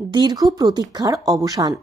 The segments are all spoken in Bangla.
দীর্ঘ প্রতীক্ষার অবসান।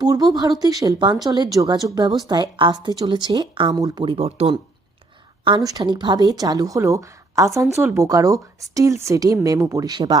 পূর্ব ভারতের শিল্পাঞ্চলের যোগাযোগ ব্যবস্থায় আসতে চলেছে আমূল পরিবর্তন। আনুষ্ঠানিকভাবে চালু হল Asansol Bokaro steel city MEMU পরিষেবা।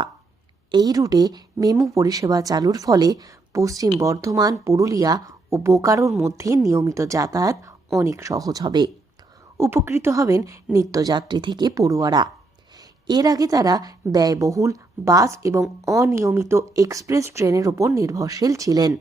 এই রুটে মেমু পরিষেবা চালুর ফলে পশ্চিম বর্ধমান, পুরুলিয়া ও বোকারোর মধ্যে নিয়মিত যাতায়াত অনেক সহজ হবে। উপকৃত হবেন নিত্যযাত্রী থেকে পড়ুয়ারা। এর আগে তারা ব্যয়বহুল, বাস এবং অনিয়মিত এক্সপ্রেস ট্রেনের ওপর নির্ভরশীল ছিলেন।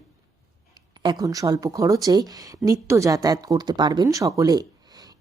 এখন স্বল্প খরচে নিত্য যাতায়াত করতে পারবেন সকলে।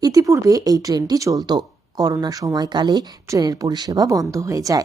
ইতিপূর্বে এই ট্রেনটি চলত। করোনা সময়কালে ট্রেনের পরিষেবা বন্ধ হয়ে যায়।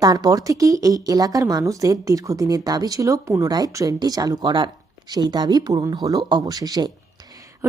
তারপর থেকেই এই এলাকার মানুষদের দীর্ঘদিনের দাবি ছিল পুনরায় ট্রেনটি চালু করার। সেই দাবি পূরণ হলো অবশেষে।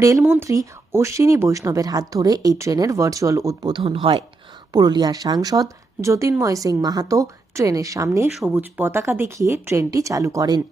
রেলমন্ত্রী অশ্বিনী বৈষ্ণবের হাত ধরে এই ট্রেনের ভার্চুয়াল উদ্বোধন হয়। পুরুলিয়ার সাংসদ যতীনময় সিং মাহাতো ট্রেনের সামনে সবুজ পতাকা দেখিয়ে ট্রেনটি চালু করেন।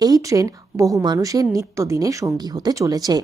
এই ট্রেন বহু মানুষের নিত্যদিনের সঙ্গী হতে চলেছে।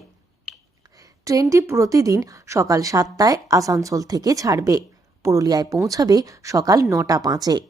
ট্রেনটি প্রতিদিন সকাল সাতটায় আসানসোল থেকে ছাড়বে। পুরুলিয়ায় পৌঁছাবে সকাল নটা পাঁচে।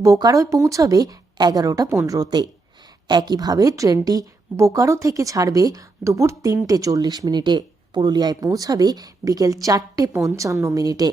বোকারোয় পৌঁছাবে এগারোটা পনেরোতে। একইভাবে ট্রেনটি বোকারো থেকে ছাড়বে দুপুর তিনটে চল্লিশ মিনিটে। পুরুলিয়ায় পৌঁছাবে বিকেল চারটে পঞ্চান্ন মিনিটে।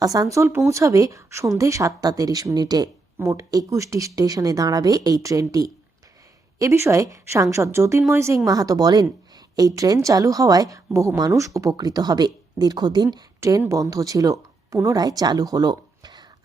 আসানসোল পৌঁছাবে সন্ধে সাতটা তিরিশ মিনিটে। মোট একুশটি স্টেশনে দাঁড়াবে এই ট্রেনটি। এ বিষয়ে সাংসদ জ্যোতির্ময় সিং মাহাতো বলেন, এই ট্রেন চালু হওয়ায় বহু মানুষ উপকৃত হবে। দীর্ঘদিন ট্রেন বন্ধ ছিল, পুনরায় চালু হলো।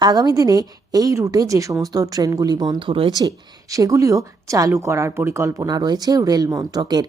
আগামী দিনে এই রুটে যে সমস্ত ট্রেনগুলি বন্ধ রয়েছে সেগুলিও চালু করার পরিকল্পনা রয়েছে রেল মন্ত্রকের।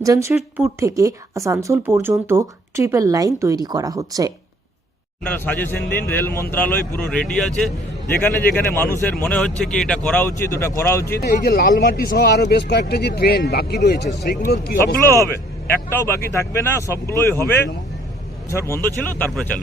জামশেদপুর থেকে আসানসোল পর্যন্ত ট্রিপল লাইন তৈরি করা হচ্ছে। আপনারা সাজেশন দিন রেল মন্ত্রালয় পুরো রেডি আছে। যেখানে যেখানে মানুষের মনে হচ্ছে কি এটা করা উচিত ওটা করা উচিত। এই যে লালমাটি সহ আরও বেশ কয়েকটা যে ট্রেন বাকি রয়েছে সেগুলোর কি সবগুলো হবে। একটাও বাকি থাকবে না সবগুলোই হবে। বন্ধ ছিল তারপরে চালু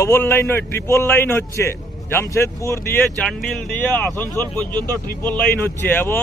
ডবল লাইন নয় ট্রিপল লাইন হচ্ছে। জামশেদপুর দিয়ে, চান্ডিল দিয়ে আসানসোল পর্যন্ত ট্রিপল লাইন হচ্ছে এবং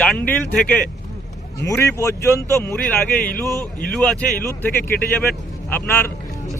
চান্ডিল থেকে মুড়ি পর্যন্ত, মুড়ির আগে ইলু ইলু আছে, ইলুর থেকে কেটে যাবে আপনার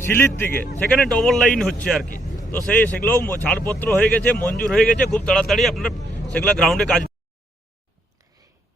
সিলির দিকে। সেখানে ডবল লাইন হচ্ছে আর কি। তো সেই সেগুলো ছাড়পত্র হয়ে গেছে, মঞ্জুর হয়ে গেছে, খুব তাড়াতাড়ি আপনার সেগুলো গ্রাউন্ডে কাজ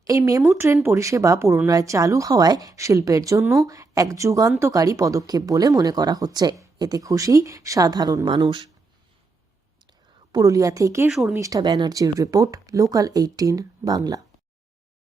এই মেমু ট্রেন পরিষেবা পুনরায় চালু হওয়ায় শিল্পের জন্য এক যুগান্তকারী পদক্ষেপ বলে মনে করা হচ্ছে। এতে খুশি সাধারণ মানুষ। পুরুলিয়া থেকে শর্মিষ্ঠা ব্যানার্জির রিপোর্ট লোকাল এইটিন বাংলা।